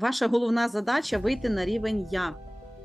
ваша головна задача вийти на рівень я,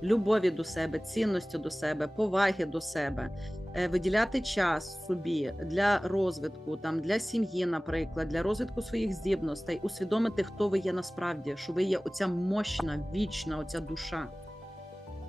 любові до себе, цінності до себе, поваги до себе, е, виділяти час собі для розвитку, там для сім'ї, наприклад, для розвитку своїх здібностей, усвідомити, хто ви є насправді, що ви є оця мощна, вічна, оця душа,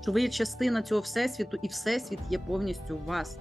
що ви є частина цього всесвіту, і всесвіт є повністю у вас.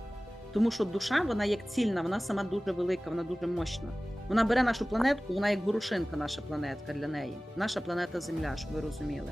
Тому що душа, вона як цільна, вона сама дуже велика, вона дуже мощна. Вона бере нашу планетку, вона як горошинка, наша планетка для неї, наша планета Земля, щоб ви розуміли.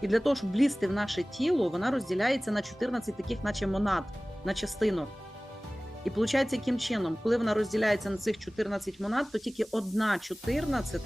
І для того, щоб влізти в наше тіло, вона розділяється на 14 таких, наче монад, на частинок. І виходить, яким чином, коли вона розділяється на цих 14 монад, то тільки одна 14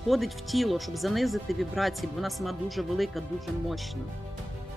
входить в тіло, щоб занизити вібрації, бо вона сама дуже велика, дуже мощна.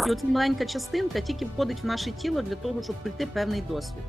І оця маленька частинка тільки входить в наше тіло для того, щоб пройти певний досвід.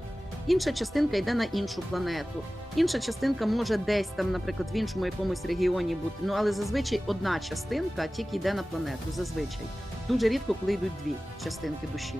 Інша частинка йде на іншу планету. Інша частинка може десь там, наприклад, в іншому якомусь регіоні бути. Ну але зазвичай одна частинка тільки йде на планету. Зазвичай дуже рідко, коли йдуть дві частинки душі.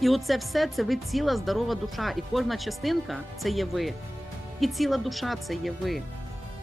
І оце все це ви ціла здорова душа. І кожна частинка це є ви. І ціла душа це є ви.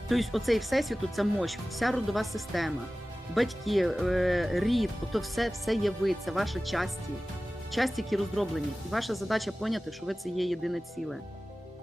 Тобто, оцей всесвіту це мощ, вся родова система, батьки, е, рід, ото все, все є ви, це ваша часті, часті, які роздроблені. І ваша задача поняти, що ви це є єдине ціле.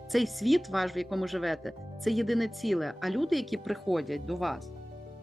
Цей світ ваш, в якому живете, це єдине ціле. А люди, які приходять до вас,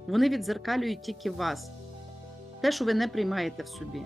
вони відзеркалюють тільки вас, те, що ви не приймаєте в собі.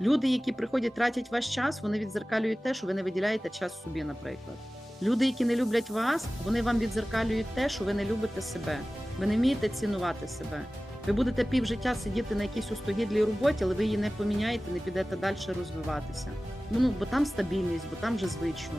Люди, які приходять, тратять ваш час, вони відзеркалюють те, що ви не виділяєте час собі, наприклад. Люди, які не люблять вас, вони вам відзеркалюють те, що ви не любите себе. Ви не вмієте цінувати себе. Ви будете півжиття сидіти на якійсь устогідлій роботі, але ви її не поміняєте, не підете далі розвиватися. Ну, бо там стабільність, бо там вже звично.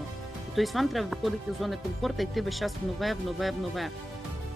Тобто вам треба виходити з зони комфорту, йти весь час в нове, в нове, в нове.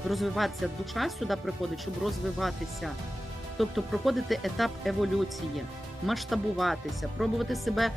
Розвиватися. Душа сюди приходить, щоб розвиватися. Тобто проходити етап еволюції, масштабуватися, пробувати себе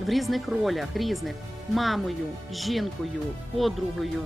в різних ролях, різних мамою, жінкою, подругою,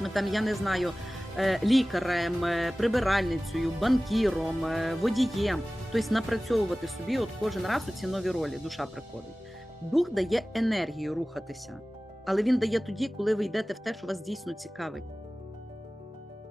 ну, там, я не знаю, лікарем, е, прибиральницею, банкіром, е, водієм. Тобто напрацьовувати собі от кожен раз у ці нові ролі душа приходить. Дух дає енергію рухатися, але він дає тоді, коли ви йдете в те, що вас дійсно цікавить.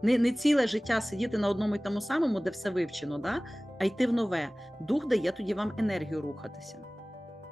Не, не ціле життя сидіти на одному і тому самому, де все вивчено, да? а йти в нове. Дух дає тоді вам енергію рухатися.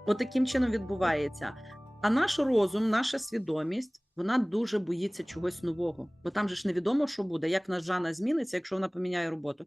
От таким чином відбувається. А наш розум, наша свідомість, вона дуже боїться чогось нового, бо там же ж невідомо, що буде, як наш Жана зміниться, якщо вона поміняє роботу.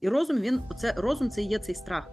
І розум, він оце розум це є цей страх.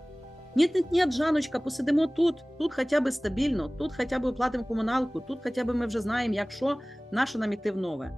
Ні, ні, ні, Жаночка, посидимо тут, тут хоча б стабільно, тут хоча б платимо комуналку, тут хоча б ми вже знаємо, як що, нащо нам іти в нове.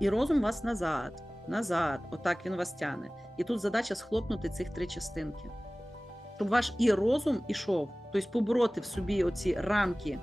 І розум вас назад, назад, отак він вас тяне. І тут задача схлопнути цих три частинки. Щоб ваш і розум ішов, тобто побороти в собі оці рамки,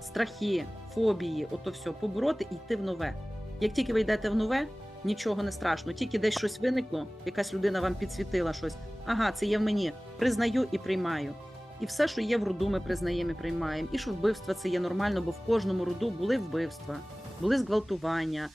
страхи, фобії, ото все, побороти і йти в нове. Як тільки ви йдете в нове, нічого не страшно, тільки десь щось виникло, якась людина вам підсвітила щось. Ага, це є в мені. Признаю і приймаю. І все, що є в роду, ми признаємо і приймаємо. І що вбивства це є нормально, бо в кожному роду були вбивства, були зґвалтування,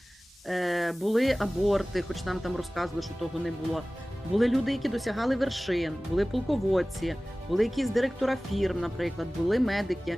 е, були аборти, хоч нам там розказували, що того не було. Були люди, які досягали вершин, були полководці, були якісь директора фірм, наприклад, були медики.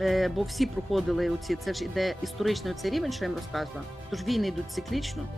Е, бо всі проходили оці, це ж іде історичний оцей рівень, що я їм розказувала. Тож війни йдуть циклічно,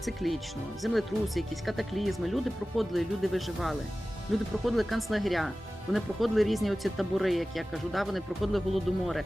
циклічно, землетруси, якісь катаклізми. Люди проходили, люди виживали. Люди проходили канцлагеря, вони проходили різні оці табори, як я кажу, да? вони проходили голодомори.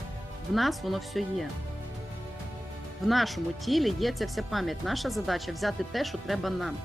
В нас воно все є. В нашому тілі є ця вся пам'ять. Наша задача взяти те, що треба нам.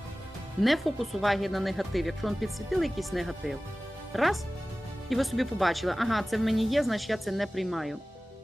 Не фокус уваги на негатив. Якщо вам підсвітили якийсь негатив, раз, і ви собі побачили, ага, це в мені є, значить я це не приймаю.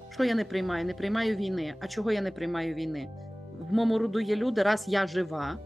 Що я не приймаю? Не приймаю війни. А чого я не приймаю війни? В моєму роду є люди, раз я жива,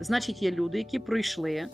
значить, є люди, які пройшли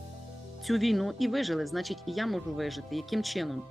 цю війну і вижили, значить, і я можу вижити. Яким чином?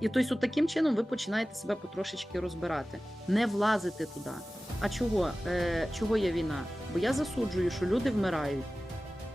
І тобто, таким чином ви починаєте себе потрошечки розбирати, не влазити туди. А чого? Е, чого є війна? Бо я засуджую, що люди вмирають.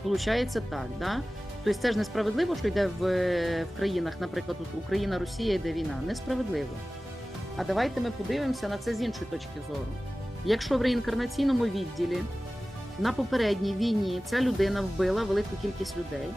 Получається так, да? Тобто це ж несправедливо, що йде в, в країнах, наприклад, тут Україна, Росія йде війна. Несправедливо. А давайте ми подивимося на це з іншої точки зору. Якщо в реінкарнаційному відділі на попередній війні ця людина вбила велику кількість людей,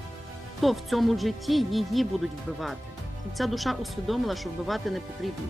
то в цьому житті її будуть вбивати. І ця душа усвідомила, що вбивати не потрібно,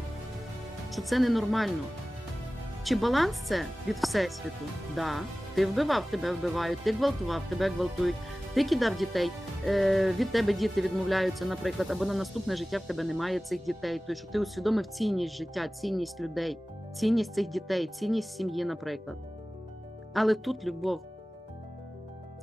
що це ненормально. Чи баланс це від Всесвіту? Да. Ти вбивав, тебе вбивають, ти гвалтував, тебе гвалтують. Ти кидав дітей, е, від тебе діти відмовляються, наприклад, або на наступне життя в тебе немає цих дітей. Тобто, щоб ти усвідомив цінність життя, цінність людей, цінність цих дітей, цінність сім'ї, наприклад. Але тут любов.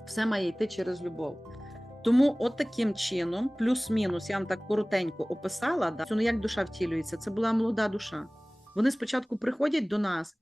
Все має йти через любов. Тому от таким чином, плюс-мінус, я вам так коротенько описала, да, ну як душа втілюється, це була молода душа. Вони спочатку приходять до нас,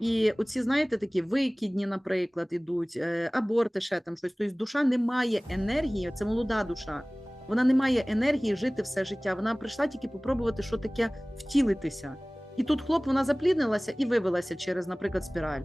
і оці, знаєте, такі викидні, наприклад, ідуть, е, аборти, ще там щось. Тобто душа не має енергії, це молода душа. Вона не має енергії жити все життя. Вона прийшла тільки попробувати, що таке втілитися. І тут хлоп вона запліднилася і вивелася через, наприклад, спіраль.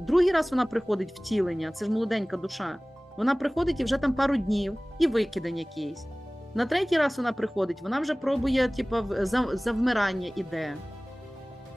Другий раз вона приходить втілення, це ж молоденька душа. Вона приходить і вже там пару днів, і викидень якийсь. На третій раз вона приходить, вона вже пробує, типу, завмирання іде.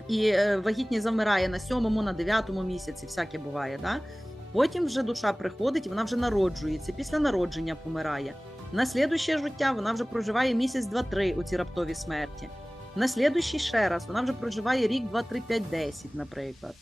І е, вагітність завмирає на сьомому, на дев'ятому місяці, всяке буває. Да? Потім вже душа приходить, вона вже народжується, після народження помирає. На слідуще життя вона вже проживає місяць, два-три у цій раптовій смерті. На слідуючий ще раз вона вже проживає рік, два, три, п'ять, десять, наприклад.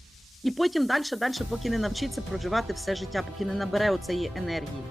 І потім далі, далі, поки не навчиться проживати все життя, поки не набере оцеї енергії.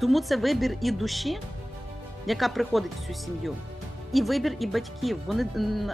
Тому це вибір і душі, яка приходить в цю сім'ю, і вибір і батьків. Вони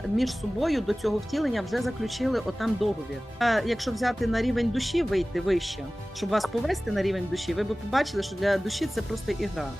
між собою до цього втілення вже заключили отам договір. А якщо взяти на рівень душі, вийти вище, щоб вас повести на рівень душі, ви б побачили, що для душі це просто ігра.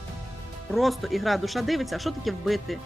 Просто ігра. Душа дивиться, а що таке вбити,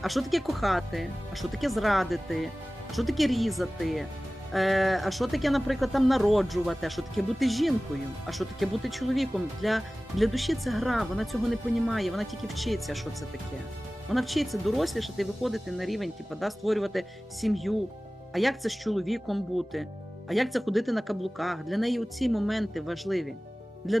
а що таке кохати, а що таке зрадити, а що таке різати. Е, а що таке, наприклад, там народжувати, а що таке бути жінкою, а що таке бути чоловіком? Для, для душі це гра, вона цього не понімає, вона тільки вчиться, що це таке. Вона вчиться дорослішати і виходити на рівень, типу, да, створювати сім'ю. А як це з чоловіком бути? А як це ходити на каблуках? Для неї ці моменти важливі. Для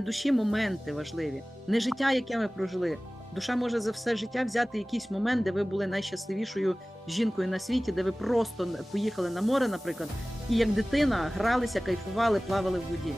душі моменти важливі. Не життя, яке ми прожили. Душа може за все життя взяти якийсь момент, де ви були найщасливішою жінкою на світі, де ви просто поїхали на море, наприклад, і як дитина гралися, кайфували, плавали в воді.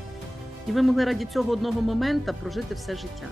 І ви могли раді цього одного моменту прожити все життя.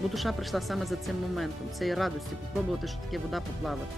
Бо душа прийшла саме за цим моментом, цієї радості, попробувати, що таке вода поплавати.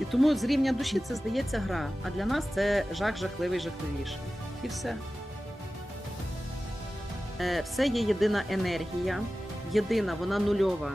І тому з рівня душі це здається гра, а для нас це жах жахливий, жахливіший. І все. Е, Все є єдина енергія, єдина, вона нульова.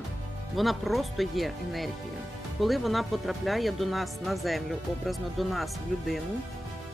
Вона просто є енергія. Коли вона потрапляє до нас на землю, образно до нас, в людину,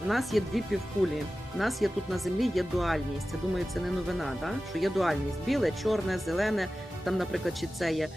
у нас є дві півкулі. У нас є тут на землі є дуальність. Я думаю, це не новина, да? що є дуальність біле, чорне, зелене, там, наприклад, чи це є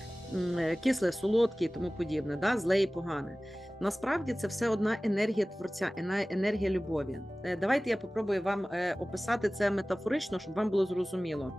е, кисле, солодке і тому подібне, да? зле і погане. Насправді це все одна енергія творця, енергія любові. Е, Давайте я попробую вам е, описати це метафорично, щоб вам було зрозуміло.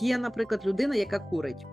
Є, наприклад, людина, яка курить.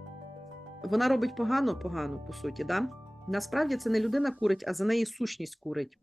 Вона робить погано, погано, по суті. Да? Насправді це не людина курить, а за неї сущність курить.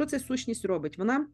Що ця сущність робить? Вона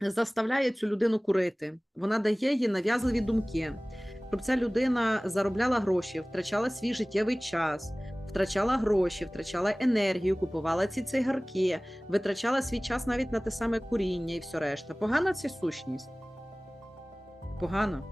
заставляє цю людину курити, вона дає їй нав'язливі думки, щоб ця людина заробляла гроші, втрачала свій життєвий час, втрачала гроші, втрачала енергію, купувала ці цигарки, витрачала свій час навіть на те саме куріння і все решта. Погана це сущність. Погано.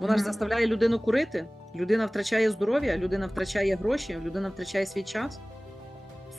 Вона ж заставляє людину курити. Людина втрачає здоров'я, людина втрачає гроші, людина втрачає свій час.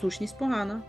Сущність погана.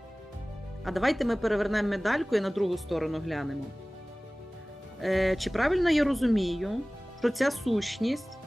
А давайте ми перевернемо медальку і на другу сторону глянемо. Е, чи правильно я розумію, що ця сущність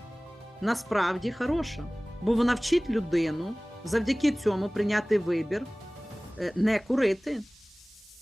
насправді хороша? Бо вона вчить людину завдяки цьому прийняти вибір, е, не курити,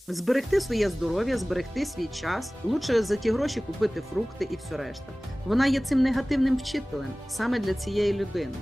зберегти своє здоров'я, зберегти свій час, лучше за ті гроші купити фрукти і все решта. Вона є цим негативним вчителем саме для цієї людини.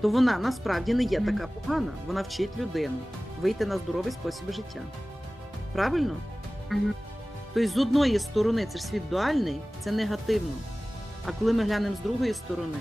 То вона насправді не є така погана. Вона вчить людину вийти на здоровий спосіб життя. Правильно? Мгм. Тобто, з одної сторони, це ж світ дуальний, це негативно. А коли ми глянемо з другої сторони,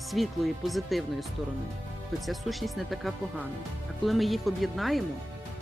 світлої, позитивної сторони, то ця сущність не така погана. А коли ми їх об'єднаємо,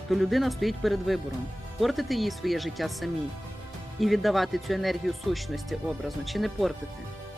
то людина стоїть перед вибором: портити їй своє життя самій і віддавати цю енергію сущності образно, чи не портити,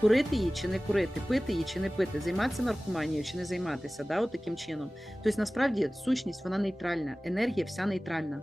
курити її чи не курити, пити її чи не пити, займатися наркоманією чи не займатися, да, от таким чином. Тобто, насправді, сущність вона нейтральна, енергія вся нейтральна.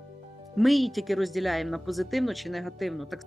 Ми її тільки розділяємо на позитивну чи негативну. Так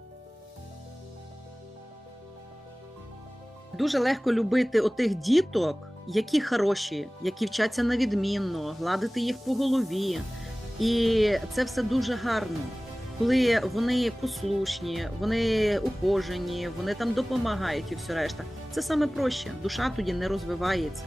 дуже легко любити отих діток, які хороші, які вчаться на відмінно, гладити їх по голові. І це все дуже гарно. Коли вони послушні, вони ухожені, вони там допомагають і все решта. Це саме проще. Душа тоді не розвивається.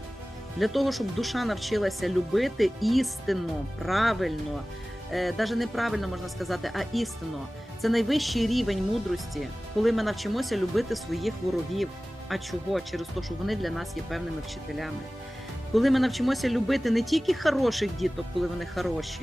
Для того, щоб душа навчилася любити істинно, правильно, навіть неправильно можна сказати, а істинно. Це найвищий рівень мудрості, коли ми навчимося любити своїх ворогів. А чого? Через те, що вони для нас є певними вчителями. Коли ми навчимося любити не тільки хороших діток, коли вони хороші,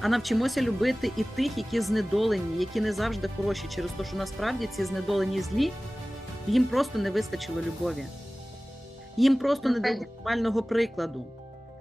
а навчимося любити і тих, які знедолені, які не завжди хороші, через те, що насправді ці знедолені злі, їм просто не вистачило любові. Їм просто не дали нормального прикладу.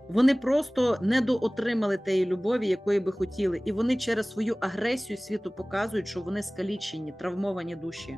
Вони просто недоотримали тієї любові, якої би хотіли, і вони через свою агресію світу показують, що вони скалічені, травмовані душі.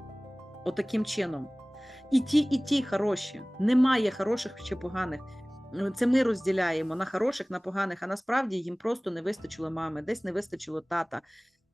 Отаким чином. І ті, і ті хороші. Немає хороших чи поганих. Це ми розділяємо на хороших, на поганих, а насправді їм просто не вистачило мами, десь не вистачило тата.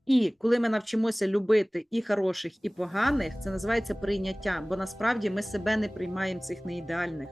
І коли ми навчимося любити і хороших, і поганих, це називається прийняття, бо насправді ми себе не приймаємо цих неідеальних.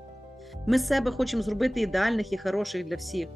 Ми себе хочемо зробити ідеальних і хороших для всіх.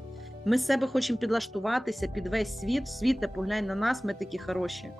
Ми себе хочемо підлаштуватися під весь світ. Світе, поглянь на нас, ми такі хороші.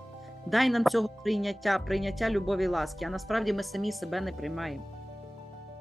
Дай нам цього прийняття, прийняття любові і ласки. А насправді ми самі себе не приймаємо.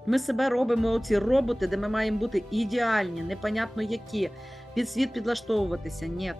Ми себе робимо оці роботи, де ми маємо бути ідеальні, непонятно які, під світ підлаштовуватися. Ні.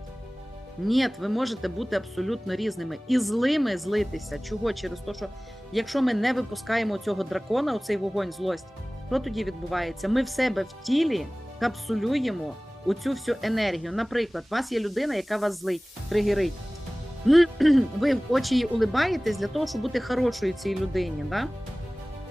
Ні, ви можете бути абсолютно різними і злими злитися. Чого? Через те, що якщо ми не випускаємо цього дракона, оцей вогонь, злость, що тоді відбувається? Ми в себе в тілі капсулюємо оцю всю енергію. Наприклад, у вас є людина, яка вас злить, тригерить. Ви в очі її улибаєтесь для того, щоб бути хорошою цій людині. Да?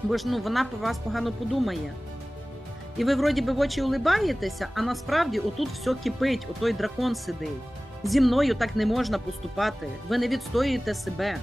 Бо ж ну, вона по вас погано подумає. І ви, вроді би, в очі улибаєтеся, а насправді отут все кипить, отой дракон сидить. Зі мною так не можна поступати. Ви не відстоюєте себе.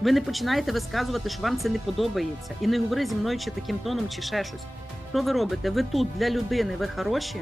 Ви не починаєте висказувати, що вам це не подобається. І не говори зі мною чи таким тоном, чи ще щось. Що ви робите? Ви тут для людини, ви хороші,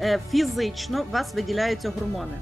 Е, фізично вас виділяються гормони.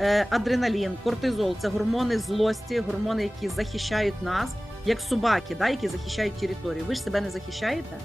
Е, Адреналін, кортизол це гормони злості, гормони, які захищають нас, як собаки, да, які захищають територію. Ви ж себе не захищаєте?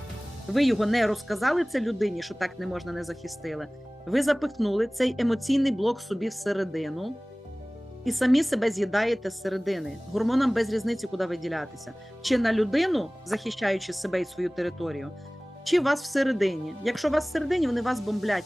Ви його не розказали це людині, що так не можна не захистили. Ви запихнули цей емоційний блок собі всередину і самі себе з'їдаєте з середини. Гормонам без різниці, куди виділятися. Чи на людину, захищаючи себе і свою територію, чи вас всередині. Якщо вас всередині, вони вас бомблять.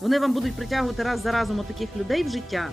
Вони вам будуть притягувати раз за разом таких людей в життя,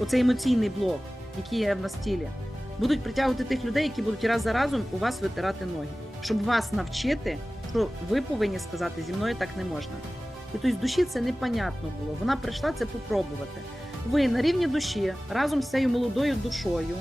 оцей емоційний блок, який є в нас тілі, будуть притягувати тих людей, які будуть раз за разом у вас витирати ноги, щоб вас навчити, що ви повинні сказати, зі мною так не можна. І тобто душі це непонятно було. Вона прийшла це попробувати. Ви на рівні душі разом з цією молодою душою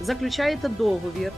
заключаєте договір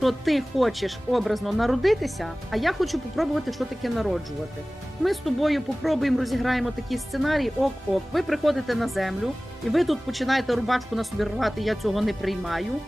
що ти хочеш образно народитися, а я хочу попробувати, що таке народжувати. Ми з тобою попробуємо розіграємо такий сценарій. Ок-ок, ви приходите на землю, і ви тут починаєте рубашку на собі рвати, я цього не приймаю.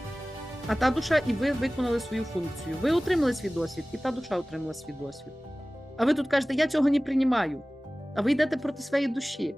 А та душа, і ви виконали свою функцію. Ви отримали свій досвід, і та душа отримала свій досвід. А ви тут кажете, я цього не приймаю. А ви йдете проти своєї душі.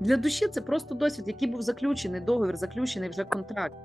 Для душі це просто досвід, який був заключений, договір, заключений вже контракт.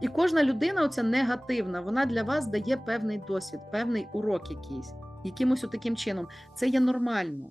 І кожна людина, оця негативна, вона для вас дає певний досвід, певний урок якийсь, якимось таким чином. Це є нормально.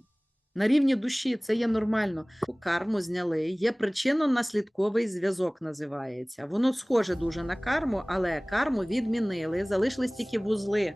На рівні душі це є нормально. Карму зняли. Є причинно-наслідковий зв'язок, називається. Воно схоже дуже на карму, але карму відмінили, залишились тільки вузли.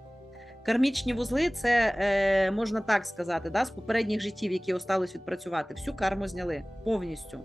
Кармічні вузли це е, можна так сказати, да, з попередніх життів, які осталось відпрацювати. Всю карму зняли повністю.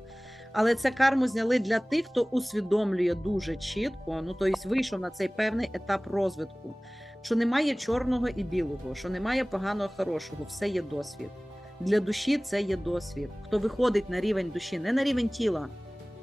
Але це карму зняли для тих, хто усвідомлює дуже чітко, ну тобто вийшов на цей певний етап розвитку, що немає чорного і білого, що немає поганого, хорошого, все є досвід. Для душі це є досвід. Хто виходить на рівень душі, не на рівень тіла,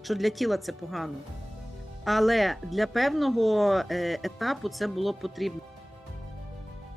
що для тіла це погано. Але для певного е, етапу це було потрібно.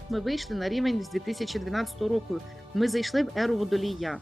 Ми вийшли на рівень з 2012 року. Ми зайшли в еру водолія.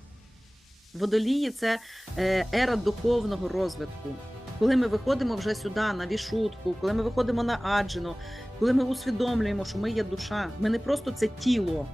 Водолії це е, ера духовного розвитку. Коли ми виходимо вже сюди на вішутку, коли ми виходимо на аджину, коли ми усвідомлюємо, що ми є душа, ми не просто це тіло,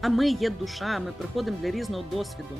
а ми є душа. Ми приходимо для різного досвіду.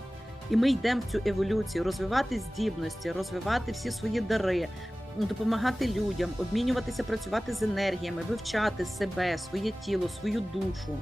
І ми йдемо в цю еволюцію, розвивати здібності, розвивати всі свої дари, допомагати людям, обмінюватися, працювати з енергіями, вивчати себе, своє тіло, свою душу.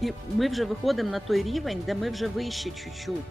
І ми вже виходимо на той рівень, де ми вже вище чуть-чуть.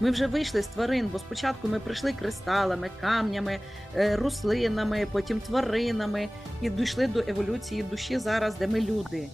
Ми вже вийшли з тварин, бо спочатку ми прийшли кристалами, камнями, е, рослинами, потім тваринами і дійшли до еволюції душі зараз, де ми люди.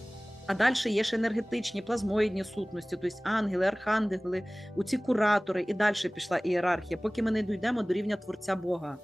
А далі є ще енергетичні, плазмоїдні сутності, тобто ангели, архангели, у ці куратори, і далі пішла ієрархія, поки ми не дійдемо до рівня Творця Бога,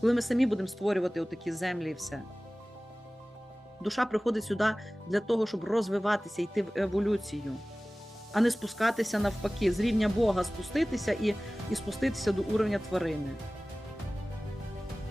коли ми самі будемо створювати отакі землі і все. Душа приходить сюди для того, щоб розвиватися, йти в еволюцію, а не спускатися навпаки, з рівня Бога спуститися і, і спуститися до уровня тварини.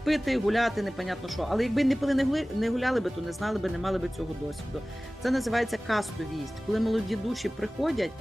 Пити, гуляти, непонятно що. Але якби не пили, не гули- не гуляли би, то не знали би, не мали би цього досвіду. Це називається кастовість. Коли молоді душі приходять,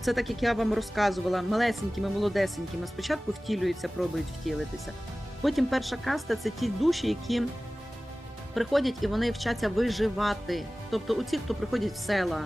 це так як я вам розказувала, малесенькими, молодесенькими, спочатку втілюються, пробують втілитися. Потім перша каста це ті душі, які приходять і вони вчаться виживати. Тобто, у ці, хто приходять в села,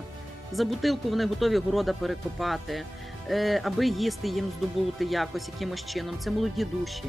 за бутилку вони готові города перекопати, е, аби їсти їм здобути якось якимось чином. Це молоді душі.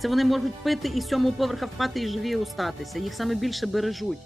Це вони можуть пити і з сьомого поверха впати і живі остатися. Їх саме більше бережуть.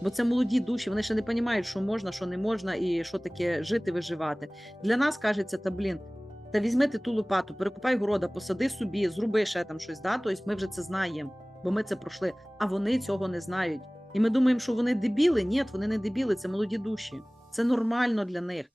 Бо це молоді душі, вони ще не розуміють, що можна, що не можна, і що таке жити, виживати. Для нас кажеться, та блін, та візьми ти ту лопату, перекопай города, посади собі, зроби ще там щось. Да? Тобто ми вже це знаємо, бо ми це пройшли. А вони цього не знають. І ми думаємо, що вони дебіли. Ні, вони не дебіли, це молоді душі. Це нормально для них.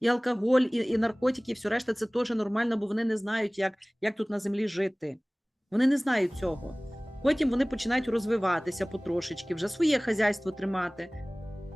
І алкоголь, і, і наркотики, і все решта це теж нормально, бо вони не знають, як, як тут на землі жити. Вони не знають цього. Потім вони починають розвиватися потрошечки, вже своє хазяйство тримати.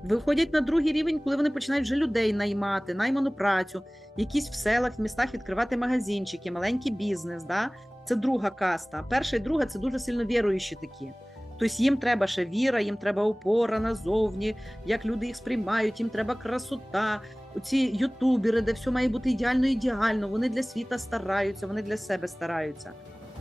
Виходять на другий рівень, коли вони починають вже людей наймати, найману працю, якісь в селах, в містах відкривати магазинчики, маленький бізнес. Да? Це друга каста. Перша і друга це дуже сильно віруючі такі. Тобто їм треба ще віра, їм треба опора назовні, як люди їх сприймають, їм треба красота. Оці ютубери, де все має бути ідеально ідеально. Вони для світа стараються, вони для себе стараються.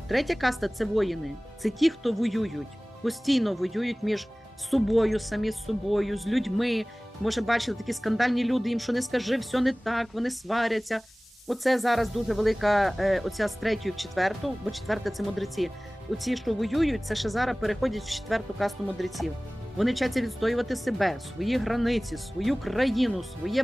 Третя каста це воїни. Це ті, хто воюють, постійно воюють між собою, самі з собою, з людьми. Може, бачили такі скандальні люди, їм що не скажи, все не так, вони сваряться. Оце зараз дуже велика е, оця з третьої в четверту, бо четверта це мудреці. Оці, що воюють, це ще зараз переходять в четверту касту мудреців. Вони вчаться відстоювати себе, свої границі, свою країну, своє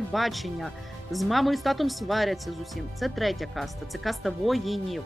бачення. З мамою з татом сваряться з усім. Це третя каста, це каста воїнів.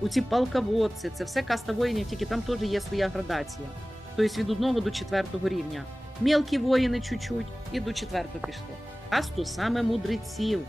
У ці полководці, це все каста воїнів, тільки там теж є своя градація. Тобто від одного до четвертого рівня. Мілкі воїни чуть-чуть і до четвертого пішли. Касту саме мудреців.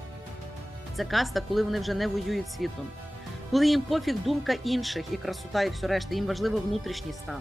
Це каста, коли вони вже не воюють світом. Коли їм пофіг думка інших і красота, і все решта, їм важливо внутрішній стан,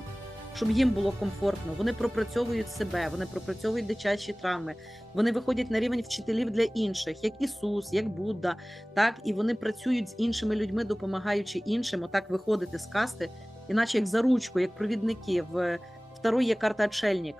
щоб їм було комфортно. Вони пропрацьовують себе, вони пропрацьовують дитячі травми, вони виходять на рівень вчителів для інших, як Ісус, як Будда, так і вони працюють з іншими людьми, допомагаючи іншим, отак виходити з касти, іначе як за ручку, як провідники. В второй є карта «Отшельник»,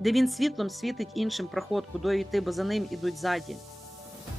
де він світлом світить іншим проходку до йти, бо за ним ідуть ззаді.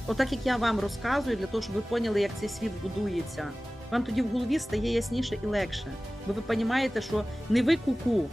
Отак як я вам розказую, для того, щоб ви поняли, як цей світ будується. Вам тоді в голові стає ясніше і легше. Бо ви розумієте, що не ви куку,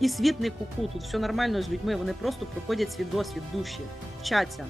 і світ не куку. Тут все нормально з людьми. Вони просто проходять свій досвід душі, вчаться.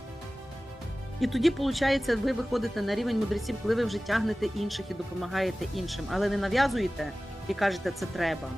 І тоді, виходить, ви виходите на рівень мудреців, коли ви вже тягнете інших і допомагаєте іншим, але не нав'язуєте і кажете, це треба.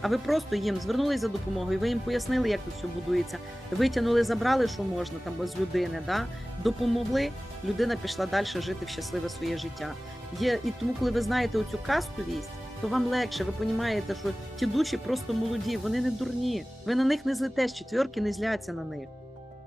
А ви просто їм звернулись за допомогою, ви їм пояснили, як тут все будується. Витягнули, забрали, що можна там без людини, да? допомогли. Людина пішла далі жити в щасливе своє життя. Є і тому, коли ви знаєте оцю кастовість, то вам легше. Ви розумієте, що ті душі просто молоді, вони не дурні. Ви на них не злите, з четверки не зляться на них.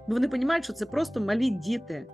Бо вони розуміють, що це просто малі діти.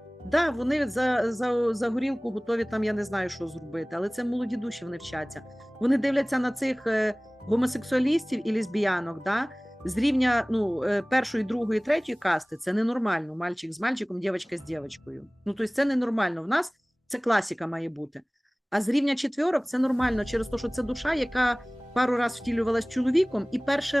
Да, вони за, за, за горілку готові там, я не знаю, що зробити, але це молоді душі, вони вчаться. Вони дивляться на цих е, гомосексуалістів і лесбіянок, да, з рівня ну, е, першої, другої, третьої касти. Це ненормально. Мальчик з мальчиком, дівчинка з дівчинкою. Ну, тобто це ненормально. В нас це класика має бути. А з рівня четвірок це нормально через те, що це душа, яка пару раз втілювалася чоловіком, і перший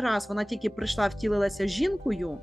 раз вона тільки прийшла, втілилася жінкою.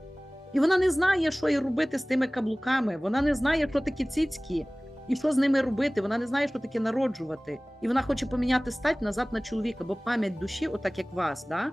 І вона не знає, що їй робити з тими каблуками. Вона не знає, що таке цицькі і що з ними робити. Вона не знає, що таке народжувати. І вона хоче поміняти стать назад на чоловіка, бо пам'ять душі, отак як вас, да?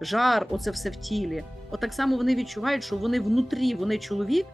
жар, оце все в тілі. Отак само вони відчувають, що вони внутрі, вони чоловік,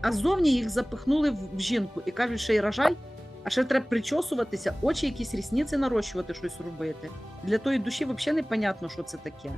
а ззовні їх запихнули в жінку і кажуть, що й рожай, а ще треба причосуватися, очі якісь рісниці нарощувати, щось робити. Для тої душі взагалі непонятно, що це таке.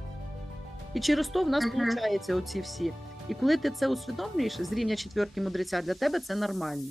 І через то в нас виходить оці всі. І коли ти це усвідомлюєш з рівня четвірки мудреця, для тебе це нормально.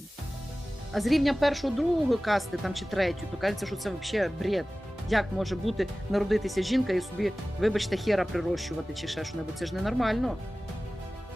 А з рівня першого, другого касти там чи третю, то кажеться, що це взагалі бред. Як може бути народитися жінка і собі, вибачте, хера прирощувати чи ще що-небудь? Це ж ненормально.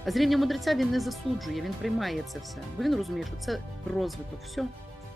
А з рівня мудреця він не засуджує, він приймає це все, бо він розуміє, що це розвиток. Все.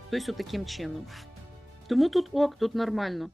Тобто, таким чином. Тому тут ок, тут нормально.